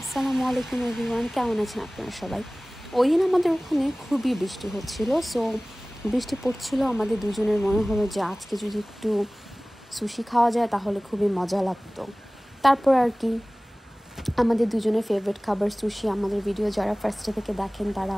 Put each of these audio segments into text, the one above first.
আসসালামু আলাইকুম এভরিওয়ান, কেমন আছেন আপনারা সবাই? ওই দিন আমাদের ওখানে খুবই বৃষ্টি হচ্ছিল, সো বৃষ্টি পড়ছিল, আমাদের দুজনের মনে হলো যে আজকে যদি একটু সুশি খাওয়া যায় তাহলে খুবই মজা লাগতো। তারপর আর কি, আমাদের দুজনের ফেভারিট খাবার সুশি, আমাদের ভিডিও যারা ফার্স্টে থেকে দেখেন তারা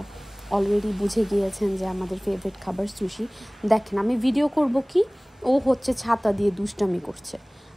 অলরেডি বুঝে গিয়েছেন যে আমাদের ফেভারিট খাবার সুশি। দেখেন, আমি ভিডিও করব কি? ও হচ্ছে ছাতা দিয়ে দুষ্টামি করছে।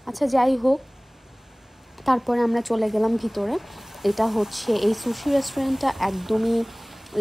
আচ্ছা যাই হোক, তারপরে আমরা চলে গেলাম ভিতরে। এটা হচ্ছে এই সুশি রেস্টুরেন্টটা একদমই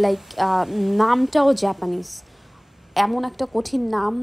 লাইক নামটাও জাপানিজ এমন একটা কঠিন নাম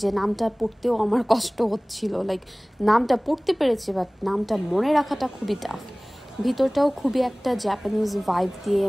যে নামটা পড়তেও আমার কষ্ট হচ্ছিল। লাইক নামটা পড়তে পেরেছি বাট নামটা মনে রাখাটা খুবই টাফ ভিতরটাও খুবই একটা জাপানিজ ভাইব দিয়ে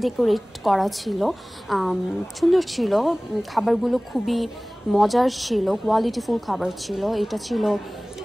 ডেকোরেট করা ছিল। সুন্দর ছিল। খাবারগুলো খুবই মজার ছিল। কোয়ালিটিফুল খাবার ছিল। এটা ছিল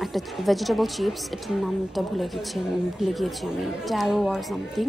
একটা ভেজিটেবল চিপস এটার নামটা ভুলে গেছি ভুলে গিয়েছি আমি ট্যারো আর সামথিং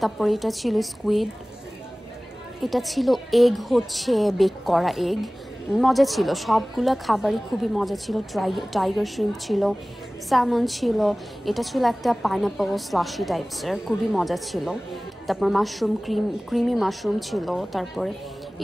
তারপর এটা ছিল স্কুইড এটা ছিল এগ হচ্ছে বেক করা এগ মজা ছিল, সবগুলো খাবারই খুবই মজা ছিল টাইগার শ্রিম্প ছিল স্যামন ছিল, এটা ছিল একটা পাইনাপল স্লাশি টাইপসের খুবই মজা ছিল, তারপর মাশরুম ক্রিম ক্রিমি মাশরুম ছিল, তারপরে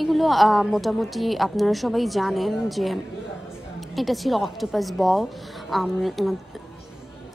এগুলো মোটামুটি আপনারা সবাই জানেন যে এটা ছিল অক্টোপাস বল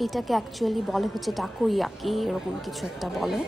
এটাকে অ্যাকচুয়ালি বলে হচ্ছে টাকোইয়াকি এরকম কিছু একটা বলে।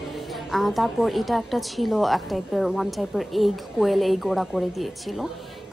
তারপর এটা একটা ছিল এক টাইপের ওয়ান টাইপের এগ কোয়েল এগ ওরা করে দিয়েছিল।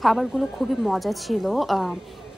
খাবারগুলো খুবই মজা ছিল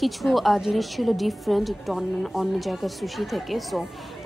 কিছু জিনিস ছিল ডিফারেন্ট একটু অন্য অন্য জায়গার সুশি থেকে। সো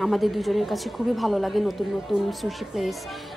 আমাদের দুজনের কাছে খুবই ভালো লাগে নতুন নতুন সুশি প্লেস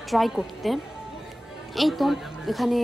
ট্রাই করতে। এই তো, এখানে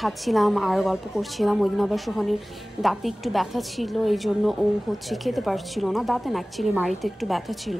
খাচ্ছিলাম, আর গল্প করছিলাম। ওই দিন আবার সোহানের দাঁতে একটু ব্যথা ছিল, এই জন্য ও হচ্ছে খেতে পারছিল না। দাঁতে না অ্যাকচুয়ালি মাড়িতে একটু ব্যথা ছিল।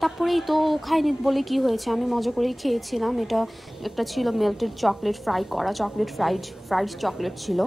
তারপরেই তো খাইনি বলে কি হয়েছে? আমি মজা করেই খেয়েছিলাম। এটা একটা ছিল মেল্টেড চকলেট ফ্রাই করা চকলেট ফ্রাইড ফ্রাইড চকলেট ছিল।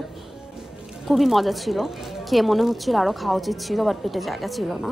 খুবই মজা ছিল। খেয়ে মনে হচ্ছিল আরও খাওয়া উচিত ছিল বাট পেটে জায়গা ছিল না।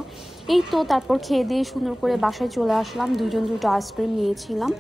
এই তো তারপর খেয়ে দিয়ে সুন্দর করে বাসায় চলে আসলাম। দুজন দুটো আইসক্রিম নিয়েছিলাম।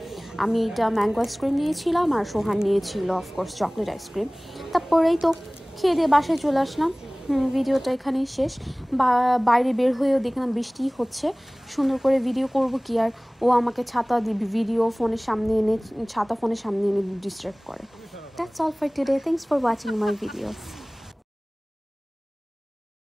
আমি এটা ম্যাঙ্গো আইসক্রিম নিয়েছিলাম আর সোহান নিয়েছিল অফকোর্স চকলেট আইসক্রিম তারপরেই তো খেয়ে দিয়ে বাসায় চলে আসলাম। ভিডিওটা এখানেই শেষ। বাইরে বের হয়েও দেখলাম বৃষ্টি হচ্ছে। সুন্দর করে ভিডিও করব কি আর? ও আমাকে ছাতা দিবি ভিডিও ফোনের সামনে এনে, ছাতা ফোনের সামনে এনে ডিস্টার্ব করে। That's all for today thanks for watching my videos